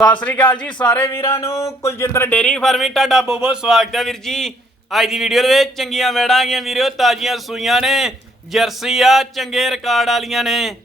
ਸਤਿ ਸ੍ਰੀ ਅਕਾਲ ਜੀ ਸਾਰੇ ਵੀਰਾਂ ਨੂੰ। ਕੁਲਜਿੰਦਰ ਡੇਰੀ ਫਾਰਮਿੰਗ ਤੁਹਾਡਾ ਬਹੁਤ ਬਹੁਤ ਸਵਾਗਤ ਹੈ ਵੀਰ ਜੀ। ਅੱਜ ਦੀ ਵੀਡੀਓ ਦੇ ਵਿੱਚ ਚੰਗੀਆਂ ਵੈੜਾਂ ਆ ਗਈਆਂ ਵੀਰੋ ਤਾਜ਼ੀਆਂ ਸੂਈਆਂ ਨੇ ਜਰਸੀ ਆ ਚੰਗੇ ਰਿਕਾਰਡ ਵਾਲੀਆਂ ਨੇ।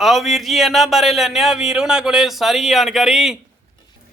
ਆਓ ਵੀਰ ਜੀ ਇਹਨਾਂ ਬਾਰੇ ਲੈਣੇ ਆ ਵੀਰ ਉਹਨਾਂ ਕੋਲੇ ਸਾਰੀ ਜਾਣਕਾਰੀ।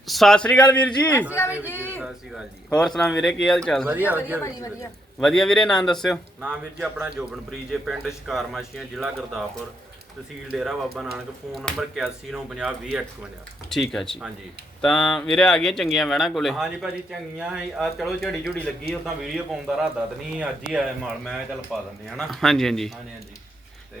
ਸਤਿ ਸ੍ਰੀ ਅਕਾਲ ਵੀਰ ਜੀ। ਜੀ। ਹੋਰ ਸੁਣਾ ਵੀਰੇ ਕੀ ਹਾਲ ਚਾਲ? ਵਧੀਆ ਵਧੀਆ ਵੀਰ ਜੀ। ਵਧੀਆ। ਵੀਰੇ ਨਾਂ ਦੱਸਿਓ। ਨਾਮ ਵੀਰ ਜੀ ਆਪਣਾ ਜੋਬਨਪ੍ਰੀਤ ਜੇ ਪਿੰਡ ਸ਼ਿਕਾਰ ਮਾਸ਼ੀਆਂ ਜ਼ਿਲ੍ਹਾ ਗੁਰਦਾਸਪੁਰ। ਤਹਿਸੀਲ ਡੇਰਾ ਬਾਬਾ ਨਾਨਕ ਫੋਨ ਨੰਬਰ 8195020858 ਠੀਕ ਹੈ ਜੀ। ਹਾਂਜੀ। ਤਾਂ ਵੀਰੇ ਆ ਗਈਆਂ ਚੰਗੀਆਂ ਵੈੜਾਂ ਕੋਲੇ? ਹਾਂਜੀ ਭਾਜੀ ਚੰਗੀਆਂ ਆ ਚਲੋ ਝੜੀ ਝੁੜੀ ਲੱਗੀ ਉਦਾਂ ਵੀਡੀਓ ਪਾਉਂਦਾ ਰਾਦਾ ਤੇ ਨਹੀਂ ਅੱਜ ਹੀ ਆਇਆ ਮਾਲ ਮੈਂ ਚੱਲ ਪਾ ਦਿੰਦੇ ਹਨਾ? ਹਾਂਜੀ ਹਾਂਜੀ। ਹਾਂਜੀ ਹਾਂਜੀ।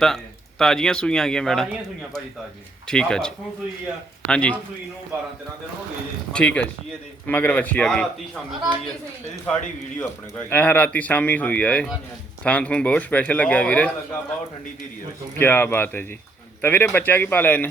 ਤਾਂ ਤਾਜ਼ੀਆਂ ਸੂਈਆਂ ਆ ਗਈਆਂ ਵੈੜਾਂ ਤਾਜ਼ੀਆਂ ਸੂਈਆਂ ਭਾਜੀ ਤਾਜ਼ੀਆਂ। ਠੀਕ ਹੈ ਜੀ। ਪਰਸੋਂ ਸੂਈ ਆ ਹਾਂਜੀ। ਆਹ ਸੂਈ ਨੂੰ 12 13 ਦਿਨ ਹੋ ਗਏ ਜੀ ਠੀਕ ਹੈ ਜੀ। ਵੱਛੀ ਇਹਦੇ। ਮਗਰ ਵੱਛੀ ਆ ਆਹ ਗਈ ਰਾਤੀ ਸ਼ਾਮੀ ਸੂਈ ਆ। ਇਹਦੀ ਸਾਡੀ ਵੀਡੀਓ ਆਪਣੇ ਕੋਲ ਹੈਗੀ। ਇਹ ਰਾਤੀ ਸ਼ਾਮੀ ਹੋਈ ਆ ਇਹ। ਹਾਂਜੀ ਹਾਂਜੀ। ਥਾਂ ਤੁਹਾਨੂੰ ਬਹੁਤ ਸਪੈਸ਼ਲ ਲੱਗਿਆ ਵੀਰੇ। ਬਹੁਤ ਲੱਗਾ ਬਹੁਤ ਠੰਡੀ ਧੀਰੀ ਹੈ ਕੀ ਬਾਤ ਹੈ ਜੀ। ਤਾਂ ਵੀਰੇ ਬੱਚਾ ਕੀ ਪਾਲਿਆ ਇਹਨੇ?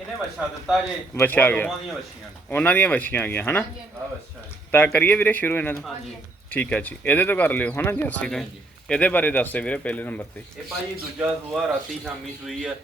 ਇਹਨੇ ਵੱਛਾ ਦਿੱਤਾ ਜੇ। ਵੱਛਾ ਆ ਗਿਆ। ਦੋਵਾਂ ਦੀਆਂ ਵੱਛੀਆਂ ਨੇ। ਉਹਨਾਂ ਦੀਆਂ ਵੱਛੀਆਂ ਆ ਗਈਆਂ ਹਨਾ? ਆ ਵੱਛਾ ਹੈ। ਤਾਂ ਕਰੀਏ ਵੀਰੇ ਸ਼ੁਰੂ ਇਹਨਾਂ ਤੋਂ? ਹਾਂਜੀ। ਠੀਕ ਹੈ ਜੀ। ਇਹਦੇ ਤੋਂ ਕਰ ਲਿਓ ਹਨਾ ਜਰਸੀ ਤੋਂ? ਹੀ। ਹਾਂਜੀ। ਇਹਦੇ ਬਾਰੇ ਦੱਸੇ ਵੀਰੇ ਪਹਿਲੇ ਨੰਬਰ ਤੇ। ਇਹ ਭਾਜੀ ਦੂਜਾ ਸੂਆ ਰਾਤੀ ਸ਼ਾਮੀ ਸੂਈ ਆ।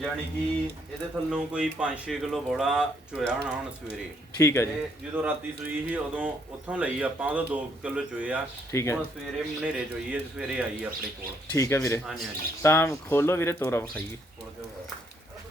ਜਾਨੀ ਕਿ ਇਹਦੇ ਥੱਲੋਂ ਕੋਈ 5-6 ਕਿਲੋ ਬੋੜਾ ਚੋਇਆ ਹੋਣਾ ਹੁਣ ਸਵੇਰੇ। ਠੀਕ ਹੈ ਜੀ। ਤੇ ਜਦੋਂ ਰਾਤੀ ਸੂਈ ਸੀ ਉਦੋਂ ਉੱਥੋਂ ਲਈ ਆਪਾਂ ਉਦੋਂ 2 ਕਿਲੋ ਚੋਇਆ। ਠੀਕ ਹੈ। ਹੁਣ ਸਵੇਰੇ ਮਨੇਰੇ ਚੋਈ ਹੈ ਸਵੇਰੇ ਆਈ ਆਪਣੇ ਕੋਲ। ਠੀਕ ਹੈ ਵੀਰੇ। ਹਾਂਜੀ ਹਾਂਜੀ। ਤਾਂ ਖੋਲੋ ਵੀਰੇ ਤੋਰਾ ਵਿਖਾਈਏ। ਕੋਲ ਤੇ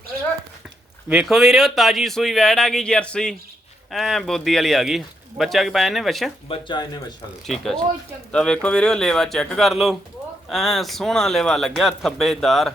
ਹੋਇਆ। ਵੇਖੋ ਵੀਰੇ ਉਹ ਤਾਜੀ ਸੂਈ ਵੈੜ ਆ ਗਈ ਜਰਸੀ। ਐ ਬੋਦੀ ਵਾਲੀ ਆ ਗਈ। ਬੱਚਾ ਕੀ ਪਾਇਆ ਨੇ ਵੱਛਾ? ਬੱਚਾ ਇਹਨੇ ਵੱਛਾ ਦਿੱਤਾ ਠੀਕ ਹੈ ਜੀ। ਤਾਂ ਵੇਖੋ ਵੀਰੇ ਲੇਵਾ ਚੈੱਕ ਕਰ ਲਓ। ਐ ਸੋਹਣਾ ਲੇਵਾ ਲੱਗਿਆ ਥੱਬੇਦਾਰ।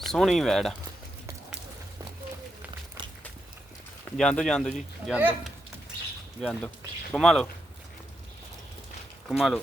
ਸੋਹਣੀ ਵੈੜ। ਆ। ਜਾਂਦੋ ਜਾਂਦੋ ਜੀ ਜਾਂਦੋ। ਜਾਂਦੋ। ਘੁਮਾ ਲਓ। ਘੁਮਾ ਲਓ।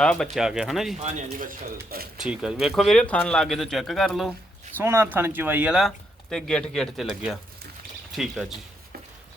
ਆ ਬੱਚਾ ਆ ਗਿਆ ਹਨਾ ਜੀ? ਹਾਂਜੀ ਹਾਂਜੀ ਵੱਛਾ ਦਿੱਤਾ ਹੈ। ਠੀਕ ਹੈ ਜੀ। ਵੇਖੋ ਵੀਰੇ ਥਣ ਲਾਗੇ ਤੋਂ ਚੈੱਕ ਕਰ ਲਓ। ਸੋਹਣਾ ਥਣ ਚਵਾਈ ਵਾਲਾ ਤੇ ਗਿੱਠ ਗਿੱਠ ਤੇ ਲੱਗਿਆ। ਠੀਕ ਹੈ ਜੀ।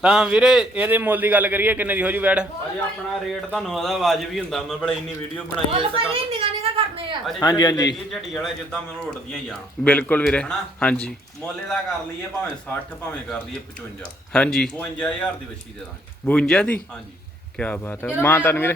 ਤਾਂ ਵੀਰੇ ਇਹਦੇ ਮੁੱਲ ਦੀ ਗੱਲ ਕਰੀਏ ਕਿੰਨੇ ਦੀ ਹੋ ਜੂ ਵੈੜ? ਭਾਜੀ ਆਪਣਾ ਰੇਟ ਤੁਹਾਨੂੰ ਉਹਦਾ ਵਾਜਬ ਹੀ ਹੁੰਦਾ। ਮੈਂ ਬੜਾ ਇੰਨੀ ਵੀਡੀਓ ਬਣਾਈ ਹੈ ਭਾਈ ਨਿਗਾ ਨਿਗਾ ਕਰਨੇ ਆ। ਅਜੇ ਹਾਂਜੀ, ਹਾਂਜੀ। ਲੱਗੀ ਝੜੀ ਵਾਲਾ ਜਿੱਦਾਂ ਮੈਨੂੰ ਉੱਡਦੀਆਂ ਹੀ ਜਾਣ ਬਿਲਕੁਲ ਵੀਰੇ। ਹਨਾ? ਹਾਂਜੀ। ਮੁੱਲ ਦਾ ਕਰ ਲਈਏ ਭਾਵੇਂ 60 ਭਾਵੇਂ ਕਰ ਲਈਏ 55 ਹਾਂਜੀ। 52000 ਦੀ ਵੱਛੀ ਦੇ ਦਾਂਗੇ। 52 ਦੀ? ਹਾਂਜੀ। ਕੀ ਬਾਤ ਹੈ ਮਾਂ ਤਨ ਵੀਰੇ।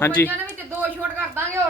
ਹਾਂਜੀ। ਪੰਜਾਂ ਦੇ ਵਿੱਚ ਦੋ ਛੋਟ ਕਰ ਦਾਂਗੇ ਹੋਰ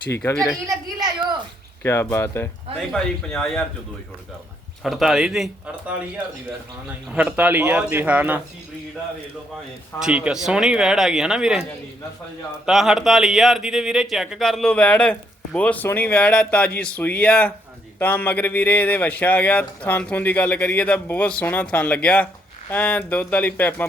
ਠੀਕ ਆ ਵੀਰੇ। ਝੜੀ ਲੱਗੀ ਲੈ ਜਾਓ। ਕੀ ਬਾਤ ਹੈ। ਨਹੀਂ ਭਾਜੀ 50000 ਚ ਦੋ ਛੋੜ ਕਰਨਾ। 48 ਦੀ? 48000 ਦੀ ਵੈਰ ਹਾਂ ਨਹੀਂ। 48000 ਦੀ ਹਾਂ ਨਾ। ਬਰੀਡ ਆ ਵੇਖ ਲਓ ਭਾਵੇਂ। ਥਾਂ ਠੀਕ ਹੈ ਵਧੀਆ ਸੋਹਣੀ ਵੈੜ ਆ ਗਈ ਹੈ ਨਾ ਵੀਰੇ? ਨਸਲ ਤਾਂ 48000 ਦੀ ਤੇ ਵੀਰੇ ਚੈੱਕ ਕਰ ਲਓ ਵੈੜ। ਬਹੁਤ ਸੋਹਣੀ ਵੈੜ ਆ ਤਾਜੀ ਸੂਈ ਆ। ਹਾਂਜੀ। ਤਾਂ ਮਗਰ ਵੀਰੇ ਇਹਦੇ ਵੱਛਾ ਆ ਗਿਆ। ਥਣ ਥੁਣ ਦੀ ਗੱਲ ਕਰੀਏ ਤਾਂ ਬਹੁਤ ਸੋਹਣਾ ਥਣ ਲੱਗਿਆ। ਐ ਦੁੱਧ ਵਾਲੀ ਪੈਪਾਂ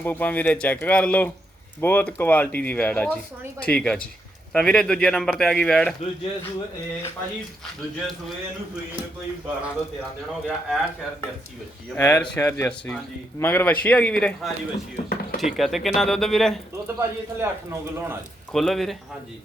ਪੂਪਾਂ ਵੀਰੇ ਚੈੱਕ ਕਰ ਲਓ। ਬਹੁਤ ਕੁਆਲਿਟੀ ਦੀ ਵੈੜ ਆ ਬਹੁਤ ਜੀ। ਸੋਹਣੀ ਭਾਈ। ਠੀਕ ਆ ਜੀ। ਤਾਂ ਵੀਰੇ ਦੂਜੇ ਨੰਬਰ ਤੇ ਆ ਗਈ ਵੈੜ। ਦੂਜੇ ਸੂਏ ਇਹ ਭਾਜੀ ਦੂਜੇ ਸੂਏ ਨੂੰ ਸੂਈ ਨੂੰ ਕੋਈ 12 ਤੋਂ 13 ਦਿਨ ਹੋ ਗਿਆ ਐ ਸ਼ਹਿਰ ਜਰਸੀ ਵੱਛੀ ਆ। ਐਰ ਸ਼ਹਿਰ ਜਰਸੀ। ਹਾਂਜੀ। ਮਗਰ ਵੱਛੀ ਆ ਗਈ ਵੀਰੇ? ਹਾਂਜੀ ਵੱਛੀ ਵੱਛੀ। ਠੀਕ ਆ ਤੇ ਕਿੰਨਾ ਦੁੱਧ ਵੀਰੇ? ਦੁੱਧ ਭਾਜੀ ਥੱਲੇ 8-9 ਕਿਲੋ ਹੋਣਾ ਜੀ। ਖੋਲੋ ਵੀਰੇ। ਹਾਂਜੀ।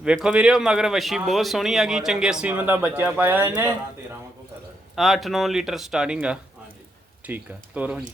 ਵੇਖੋ ਵੀਰੇ ਉਹ ਮਗਰ ਵੱਛੀ ਬਹੁਤ ਸੋਹਣੀ ਆ ਗਈ ਚੰਗੇ ਸੀਮਨ ਦਾ ਬੱਚਾ ਪਾਇਆ ਇਹਨੇ। 13 ਵਾਂ ਕੋ ਫਾਇਦਾ 8-9 ਲੀਟਰ ਸਟਾਰਟਿੰਗ ਆ। ਹਾਂਜੀ। ਠੀਕ ਆ ਤੋਰੋ ਜੀ।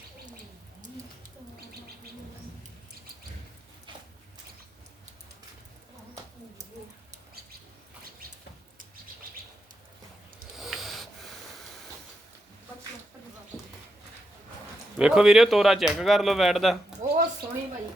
ਵੇਖੋ ਵੀਰੇ ਤੋਰਾ ਚੈੱਕ ਕਰ ਲਓ ਵੈਟ ਦਾ। ਬਹੁਤ ਸੋਹਣੀ ਭਾਈ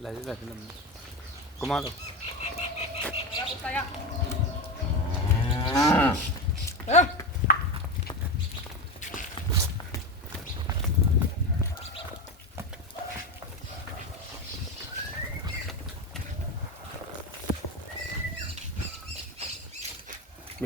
ਲੈ ਜਾ ਲੈ ਕਮਾ ਲਓ।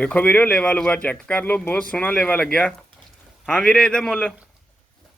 ਵੇਖੋ ਵੀਰੇ ਲੇਵਾ ਲੂਆ ਚੈੱਕ ਕਰ ਲਓ ਬਹੁਤ ਸੋਹਣਾ ਲੇਵਾ ਲੱਗਿਆ। ਹਾਂ ਵੀਰੇ ਇਹਦਾ ਮੁੱਲ?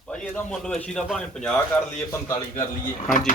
ਭਾਜੀ ਇਹਦਾ ਮੁੱਲ ਵੱਛੀ ਦਾ ਭਾਵੇਂ 50 ਕਰ ਲਈਏ 45 ਕਰ ਲਈਏ। ਹਾਂਜੀ।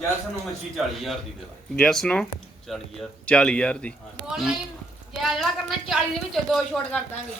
ਜੈਸ ਨੂੰ ਵੱਛੀ 40000 ਦੀ ਦੇ ਦਾਂਗੇ ਜੈਸ ਨੂੰ? 40000 40000 ਦੀ। ਆਨਲਾਈਨ ਜੇ ਜਿਹੜਾ ਕਰਨਾ 40 ਦੇ ਵਿੱਚੋਂ ਦੋ ਛੋਟ ਕਰ ਦਾਂਗੇ।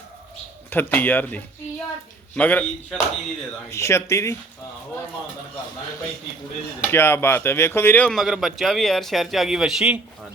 38000 ਦੀ। 30000 ਦੀ। ਮਗਰ 36 ਦੀ ਦੇ ਦਾਂਗੇ ਜੀ। 36 ਦੀ? ਹਾਂ ਹੋਰ ਮਾਨਤਨ ਕਰ ਦਾਂਗੇ 35 ਕੂੜੇ ਦੀ ਦੇ। ਕੀ ਬਾਤ ਹੈ। ਵੇਖੋ ਵੀਰੇ ਮਗਰ ਬੱਚਾ ਵੀ ਯਾਰ ਸ਼ਹਿਰ ਚ ਆ ਗਈ ਵੱਛੀ।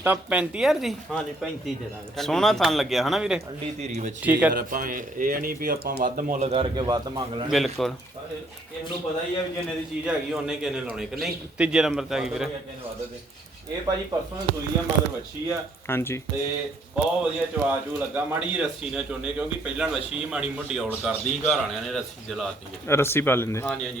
ਤਾਂ 35000 ਦੀ? ਹਾਂਜੀ 35 ਦੇ ਦਾਂਗੇ। ਸੋਹਣਾ ਥਣ ਲੱਗਿਆ ਹਨਾ ਵੀਰੇ? ਠੰਡੀ ਧੀਰੀ ਵੱਛੀ ਠੀਕ ਹੈ। ਯਾਰ ਭਾਵੇਂ ਇਹ ਨਹੀਂ ਵੀ ਆਪਾਂ ਵੱਧ ਮੁੱਲ ਕਰਕੇ ਵੱਧ ਮੰਗ ਲੈਣ। ਬਿਲਕੁਲ। ਪਰ ਇਹ- ਇਹਨੂੰ ਪਤਾ ਹੀ ਆ ਵੀ ਜਿੰਨੇ ਦੀ ਚੀਜ਼ ਹੈਗੀ ਉਹਨੇ ਕਿੰਨੇ ਲਾਉਣੇ ਕਿ ਨਹੀਂ। ਤੀਜੇ ਨੰਬਰ ਤੇ ਆ ਗਈ ਵੀਰੇ। ਕਿੰਨੇ ਵੱਧ ਦੇ। ਇਹ ਭਾਜੀ ਪਰਸੋਂ ਦੀ ਸੂਈ ਆ ਮਗਰ ਵੱਛੀ ਆ। ਹਾਂਜੀ। ਤੇ ਬਹੁਤ ਵਧੀਆ ਚਵਾ ਚੂ ਲੱਗਾ। ਮਾੜੀ ਜਿਹੀ ਰੱਸੀ ਨਾਲ ਚੋਨੇ ਕਿਉਂਕਿ ਪਹਿਲਾਂ ਵੱਛੀ ਮਾੜੀ ਮੋਟੀ ਔਲ ਕਰਦੀ ਸੀ, ਘਰ ਵਾਲਿਆਂ ਨੇ ਰੱਸੀ ਜਲਾਤੀ ਹੈ ਰੱਸੀ ਪਾ ਲੈਂਦੇ। ਹਾਂਜੀ ਹਾਂਜੀ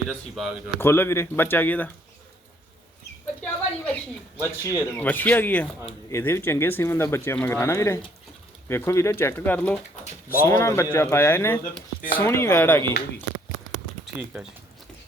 ਰੱਸੀ ਬਾਗ ਚੋਂ ਖੋਲੋ ਵੀਰੇ ਬੱਚਾ ਕੀ ਇਹਦਾ? ਬੱਚਾ ਭਾਜੀ ਵੱਛੀ। ਵੱਛੀ ਇਹਦੇ ਮਗਰ ਵੱਛੀ ਆ ਗਈ ਆ? ਹਾਂਜੀ। ਇਹਦੇ ਵੀ ਚੰਗੇ ਸੀਮਨ ਦਾ ਬੱਚਾ ਮਗਰ ਹਨਾ ਵੀਰੇ? ਵੇਖੋ ਵੀਰੇ ਚੈੱਕ ਕਰ ਲਓ। ਬਹੁਤ ਸੋਹਣਾ ਵਧੀਆ ਬੱਚਾ ਪਾਇਆ ਇਹਨੇ। ਦੁੱਧ ਤੇਰਾਂ ਸੋਹਣੀ ਵੈੜ ਆ ਗਈ। ਹੋਊਗੀ। ਠੀਕ ਆ ਜੀ।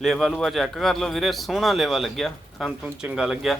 ਲੇਵਾ ਲੂਆ ਚੈੱਕ ਕਰ ਲਓ ਵੀਰੇ ਸੋਹਣਾ ਲੇਵਾ ਲੱਗਿਆ ਖਾਣ ਤੋਂ ਚੰਗਾ ਲੱਗਿਆ।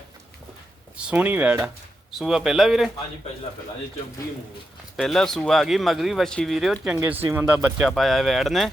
ਸੋਹਣੀ ਵੈੜ ਆ। ਸੂਆ ਪਹਿਲਾ ਵੀਰੇ? ਹਾਂਜੀ ਪਹਿਲਾ ਪਹਿਲਾ ਜੇ ਚੌਂਕੀ ਮੂੰਹ ਪਹਿਲਾ ਸੂਆ ਆ ਗਈ ਮਗਰੀ ਵੱਛੀ ਵੀਰੇ ਉਹ ਚੰਗੇ ਸੀਮਨ ਦਾ ਬੱਚਾ ਪਾਇਆ ਵੈੜ ਨੇ।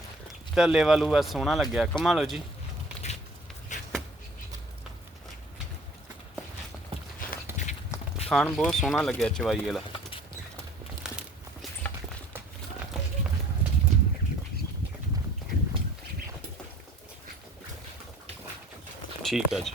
ਤੇ ਲੇਵਾ ਲੂਆ ਸੋਹਣਾ ਲੱਗਿਆ ਕਮਾ ਲਓ ਜੀ। ਖਾਣ ਬਹੁਤ ਸੋਹਣਾ ਲੱਗਿਆ ਚਵਾਈ ਵਾਲਾ। ਠੀਕ ਆ ਜੀ।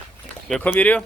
ਵੇਖੋ ਵੀਰਿਓ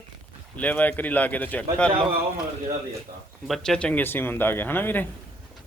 ਲੈਵਾ ਇੱਕ ਵਾਰੀ ਲਾ ਕੇ ਤੇ ਚੈੱਕ ਕਰ ਬੱਚਾ ਲਓ ਆਓ ਮਗਰ ਜਿਹੜਾ ਦੇਤਾ ਬੱਚਾ ਚੰਗੇ ਸੀਮਨ ਦਾ ਆ ਗਿਆ ਹਨਾ ਵੀਰੇ?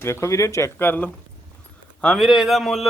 ਵੇਖੋ ਵੀਰੇ ਚੈੱਕ ਕਰ ਲਓ। ਹਾਂ ਵੀਰੇ ਇਹਦਾ ਮੁੱਲ?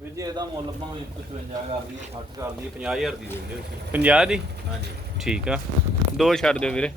ਵੀਰ ਜੀ ਇਹਦਾ ਮੁੱਲ ਭਾਵੇਂ 55 ਕਰ ਲਈਏ 60 ਕਰ ਲਈਏ 50000 ਦੀ ਦਿੰਦੇ ਹੋ 50 ਦੀ? ਹਾਂਜੀ। ਠੀਕ ਆ। ਦੋ ਛੱਡ ਦਿਓ ਵੀਰੇ।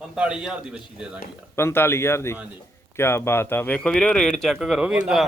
45000 ਦੀ ਬੱਚੀ ਦੇ ਦਾਂਗੇ। ਯਾਰ 45000 ਦੀ? ਹਾਂਜੀ। ਕੀ ਬਾਤ ਆ। ਵੇਖੋ ਵੀਰੇ ਰੇਟ ਚੈੱਕ ਕਰੋ ਵੀਰ ਦਾ।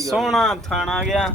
ਸੋਹਣਾ ਥਾਣਾ ਗਿਆ।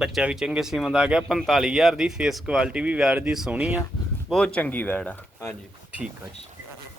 ਬੱਚਾ ਵੀ ਚੰਗੇ ਸੀਮਨ ਦਾ ਆ ਗਿਆ 45000 ਦੀ ਫੇਸ ਕੁਆਲਿਟੀ ਵੀ ਵੈੜ ਦੀ ਸੋਹਣੀ ਆ ਬਹੁਤ ਚੰਗੀ ਵੈੜ ਆ। ਹਾਂਜੀ। ਠੀਕ ਆ ਜੀ।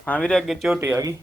ਹਾਂ ਵੀਰੇ ਅੱਗੇ ਝੋਟੀ ਆ ਗਈ।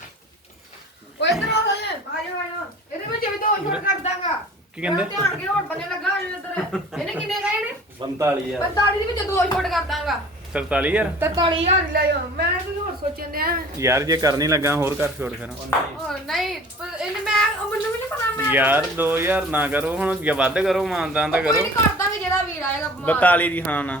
ਓਏ ਇਧਰ ਆ ਜਾ ਆ ਜਾ ਆ ਜਾ। ਇਹਦੇ ਵਿੱਚ ਵੀ ਦੋ ਛੋਟ ਕਰ ਦਾਂਗਾ। ਕੀ ਕਹਿੰਦੇ? ਧਿਆਨ ਕੇ ਹੋਰ ਬੰਨੇ ਲੱਗਾ ਇੱਧਰ। ਇਹਨੇ ਕਿੰਨੇ ਗਏ ਨੇ? 45000 45 ਦੇ ਵਿੱਚ ਦੋ ਛੋਟ ਕਰ ਦਾਂਗਾ। 43000 43000 ਲੈ ਜਾਓ। ਮੈਂ ਤਾਂ ਹੋਰ ਸੋਚਣ ਦਿਆ ਯਾਰ ਜੇ ਕਰਨੀ ਲੱਗਾ ਹੋਰ ਕਰ ਛੋੜ ਕਰਾਂ ਉਹ ਨਹੀਂ ਪਰ ਇਹਨੇ ਮੈਂ ਉਹ ਮੈਨੂੰ ਵੀ ਨਹੀਂ ਪਤਾ ਮੈਂ ਯਾਰ 2000 ਨਾ ਕਰੋ ਹੁਣ ਜੇ ਵੱਧ ਕਰੋ ਮਾਨਦਾਨ ਦਾ ਕੋਈ ਕਰੋ। ਨਹੀਂ ਕਰ ਦਾਂਗੇ ਜਿਹੜਾ ਵੀਰ ਆਏਗਾ ਮਾਰ। 42 ਦੀ ਹਾਂ ਨਾ।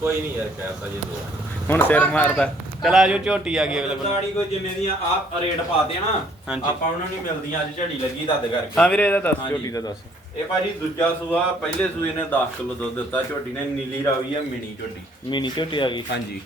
ਕੋਈ ਨਹੀਂ ਯਾਰ ਕਹਿਤਾ ਜੇ ਦੋ। ਹੁਣ ਸਿਰ ਮਾਰਦਾ। ਚਲ ਆਜੋ ਝੋਟੀ ਆ ਗਈ ਅਗਲੇ ਬੰਦੇ। ਦਾੜੀ ਕੋਈ ਜਿੰਨੇ ਦੀਆਂ ਆ ਰੇਟ ਪਾਤੇ ਨਾ ਹਾਂਜੀ। ਆਪਾਂ ਉਹਨਾਂ ਨੂੰ ਮਿਲਦੀਆਂ ਅੱਜ ਝੜੀ ਲੱਗੀ ਤਦ ਕਰਕੇ। ਹਾਂ ਵੀਰੇ ਇਹਦਾ ਦੱਸ ਹਾਂਜੀ। ਝੋਟੀ ਦਾ ਦੱਸ। ਇਹ ਭਾਜੀ ਦੂਜਾ ਸੂਆ ਪਹਿਲੇ ਸੂਏ ਨੇ 10 ਕਿਲੋ ਦੁੱਧ ਦਿੱਤਾ ਝੋਟੀ ਨੇ ਨੀਲੀ ਰਾਵੀ ਆ ਮਿਨੀ ਝੋਟੀ। ਮਿਨੀ ਝੋਟੀ ਆ ਗਈ। ਹਾਂਜੀ।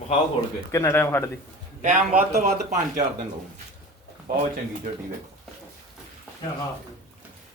ਵਿਖਾਓ ਖੋਲ ਕੇ। ਕਿੰਨਾ ਟਾਈਮ ਫੜਦੀ ਟਾਈਮ ਵੱਧ ਤੋਂ ਵੱਧ 5-4 ਦਿਨ ਲਓ ਬਹੁਤ ਚੰਗੀ ਝੋਟੀ ਵੇਖੋ ਹਾਂ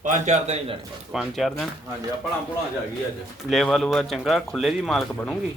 5-4 ਦਿਨ ਹੀ ਲੈਣੇ। ਬਸ। ਪੰਜ ਚਾਰ ਦਿਨ? ਹਾਂਜੀ ਆ ਭਲਾ ਭੁਲਾ ਜਾ ਗਈ ਅੱਜ। ਲੇਵਾ ਲੂਆ ਚੰਗਾ ਖੁੱਲੇ ਦੀ ਮਾਲਕ ਬਣੂਗੀ।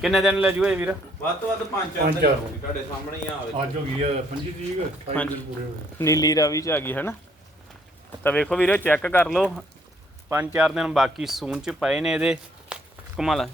ਕਿੰਨੇ ਦਿਨ ਲੈ ਜੂਏ ਵੀਰ? ਵੱਧ ਤੋਂ ਵੱਧ 5-4 ਪੰਜ ਦਿਨ ਚਾਰ। ਹੋਣਗੇ, ਤੁਹਾਡੇ ਸਾਹਮਣੇ ਹੀ ਆ ਆਵੇ। ਅੱਜ ਹੋ ਗਈ ਹੈ 25 ਤਰੀਕ 28 ਹਾਂਜੀ। ਦਿਨ ਪੂਰੇ ਹੋਏ ਨੀਲੀ ਰਾਵੀ ਚ ਆ ਗਈ ਹੈ ਨਾ ਤਾਂ ਵੇਖੋ ਵੀਰੇ ਚੈੱਕ ਕਰ ਲਓ। ਪੰਜ ਚਾਰ ਦਿਨ ਬਾਕੀ ਸੂਨ ਚ ਪਏ ਨੇ ਇਹਦੇ। ਕਮਾਲ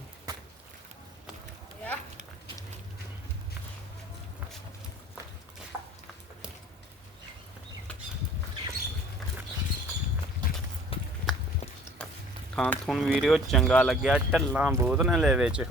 ਥਾਂ ਥੁਣ ਵੀਡੀਓ ਚੰਗਾ ਲੱਗਿਆ। ਢੱਲਾਂ ਬਹੁਤ ਨੇ ਲੈ ਵਿੱਚ।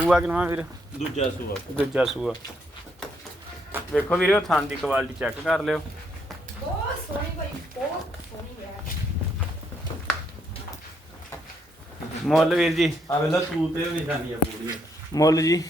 ਸੂਆ ਕਿਨਵਾ ਵੀਰ? ਦੂਜਾ ਸੂਆ। ਦੂਜਾ ਸੂਆ। ਵੇਖੋ ਵੀਰੇ ਥਾਂ ਦੀ ਕੁਆਲਿਟੀ ਚੈੱਕ ਕਰ ਲਿਓ। ਬਹੁਤ ਸੋਹਣੀ ਭਾਈ ਬਹੁਤ ਸੋਹਣੀ ਹੈ। ਮੁੱਲ ਵੀਰ ਜੀ। ਆ ਵੇਲਾ ਤੂ ਤੇ ਨਿਸ਼ਾਨੀ ਆ ਪੂਰੀ। ਮੁੱਲ ਜੀ।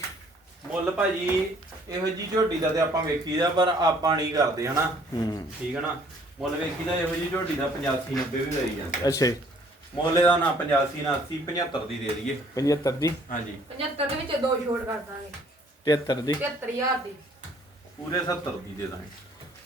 ਮੁੱਲ ਭਾਜੀ ਇਹੋ ਜੀ ਝੋਟੀ ਦਾ ਤੇ ਆਪਾਂ ਵੇਖੀਦਾ ਪਰ ਆਪਾਂ ਨਹੀਂ ਕਰਦੇ ਹਨਾ। ਹੂੰ। ਠੀਕ ਹੈ ਨਾ? ਮੁੱਲ ਵੇਖੀਦਾ ਇਹੋ ਜੀ ਝੋਟੀ ਦਾ 85 90 ਵੀ ਲਈ ਜਾਂਦੇ ਅੱਛਾ ਜੀ। ਮੁੱਲ ਇਹਦਾ ਨਾ 85 ਨਾ 80 75 ਦੀ ਦੇ ਦਈਏ। 75 ਦੀ? ਹਾਂਜੀ। 75 ਦੇ ਵਿੱਚ ਦੋ ਛੋਟ ਕਰ ਦਾਂਗੇ। 73 ਦੀ। 73000 ਦੀ। ਪੂਰੇ 70 ਦੀ ਦੇ ਦਾਂਗੇ।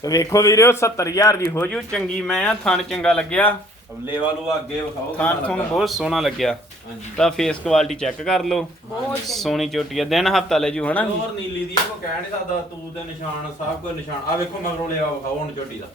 ਤੇ ਵੇਖੋ ਵੀਰੇ 70000 ਦੀ ਹੋ ਜੂ। ਚੰਗੀ ਮੈਂ ਆ ਥਣ ਚੰਗਾ ਲੱਗਿਆ। ਅਵਲੇ ਵਾਲੂ ਅੱਗੇ ਵਿਖਾਓ ਥਣ ਥਣ। ਬਹੁਤ ਸੋਹਣਾ ਲੱਗਿਆ। ਹਾਂਜੀ। ਤਾਂ ਫੇਸ ਕੁਆਲਿਟੀ ਚੈੱਕ ਕਰ ਲਓ। ਬਹੁਤ ਸੋਹਣੀ ਚੋਟੀ ਆ। ਦਿਨ ਹਫਤਾ ਲੈ ਜੂ ਹਨਾ ਹੋਰ ਨੀਲੀ ਦੀ ਕੋ ਕਹਿ ਨਹੀਂ ਸਕਦਾ ਤੂ ਦੇ ਨਿਸ਼ਾਨ ਸਭ ਕੋਈ ਨਿਸ਼ਾਨ। ਆ ਵੇਖੋ ਮਗਰੋਂ ਲਿਆ ਵਿਖਾਓ ਹੁਣ ਝੋਟੀ ਦਾ।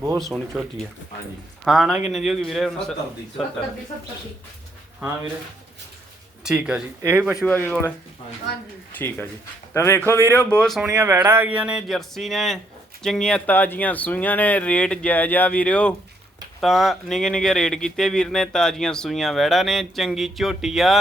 ਬਹੁਤ ਸੋਹਣੀ ਚੋਟੀ ਆ। ਹਾਂਜੀ। ਹਾਂ ਨਾ ਕਿੰਨੇ ਦੀ ਹੋਗੀ ਵੀਰੇ? ਹੁਣ 70 ਦੀ 70 ਦੀ 70 ਦੀ। ਹਾਂ ਵੀਰੇ। ਠੀਕ ਆ ਜੀ। ਇਹ ਪਸ਼ੂ ਆ ਗਏ ਕੋਲੇ? ਹਾਂਜੀ। ਹਾਂਜੀ। ਠੀਕ ਆ ਜੀ। ਤਾਂ ਵੇਖੋ ਵੀਰੋ ਬਹੁਤ ਸੋਹਣੀਆਂ ਵੈੜਾਂ ਆ ਗਈਆਂ ਨੇ ਜਰਸੀ ਨੇ ਚੰਗੀਆਂ ਤਾਜ਼ੀਆਂ ਸੂਈਆਂ ਨੇ ਰੇਟ ਜਾਇਜ਼ ਆ ਵੀਰੋ ਤਾਂ ਨਿਗੇ ਨਿਗੇ ਰੇਟ ਕੀਤੇ ਵੀਰ ਨੇ ਤਾਜ਼ੀਆਂ ਸੂਈਆਂ ਵੈੜਾਂ ਨੇ ਚੰਗੀ ਝੋਟੀ ਆ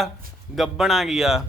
ਗੱਬਣ ਆ ਗਿਆ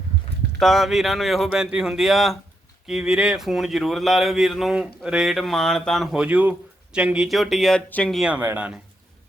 ਤਾਂ ਵੀਰਾਂ ਨੂੰ ਇਹੋ ਬੇਨਤੀ ਹੁੰਦੀ ਆ ਕਿ ਵੀਰੇ ਫੋਨ ਜ਼ਰੂਰ ਲਾ ਲਿਓ ਵੀਰ ਨੂੰ ਰੇਟ ਮਾਣ ਤਾਨ ਹੋ ਜੂ। ਚੰਗੀ ਝੋਟੀ ਆ ਚੰਗੀਆਂ ਵੈੜਾਂ ਨੇ।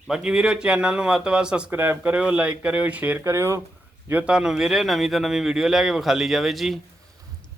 ਬਾਕੀ ਵੀਰੋ ਚੈਨਲ ਨੂੰ ਵੱਧ ਤੋਂ ਵੱਧ ਸਬਸਕ੍ਰਾਈਬ ਕਰਿਓ ਲਾਈਕ ਕਰਿਓ ਸ਼ੇਅਰ ਕਰਿਓ। ਜੋ ਤੁਹਾਨੂੰ ਵੀਰੇ ਨਵੀਂ ਤੋਂ ਨਵੀਂ ਵੀਡੀਓ ਲੈ ਕੇ ਵਿਖਾਲੀ ਜਾਵੇ ਜੀ।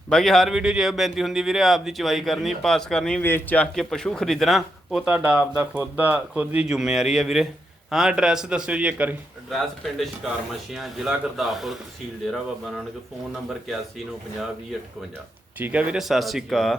ਬਾਕੀ ਹਰ ਵੀਡੀਓ ਇਹ ਬੇਨਤੀ ਹੁੰਦੀ ਵੀਰੇ ਆਪ ਦੀ ਚਵਾਈ ਕਰਨੀ ਪਾਸ ਕਰਨੀ ਵੇਚ ਚਾਹ ਕੇ ਪਸ਼ੂ ਖਰੀਦਣਾ ਉਹ ਤੁਹਾਡਾ ਆਪ ਦਾ ਖੁਦ ਦਾ ਖੁਦ ਦੀ ਜ਼ਿੰਮੇਵਾਰੀ ਹੈ ਵੀਰੇ। ਹਾਂ ਐਡਰੈਸ ਦੱਸਿਓ ਜੀ ਇੱਕ ਵਾਰੀ। ਐਡਰੈਸ ਪਿੰਡ ਸ਼ਿਕਾਰ ਮੱਛੀਆਂ ਜ਼ਿਲ੍ਹਾ ਗੁਰਦਾਸਪੁਰ ਤਹਿਸੀਲ ਡੇਰਾ ਬਾਬਾ ਨਾਨਕ ਫੋਨ ਨੰਬਰ 8195020851 ਠੀਕ ਹੈ ਵੀਰੇ ਸਤਿ ਸ਼੍ਰੀ ਅਕਾਲ।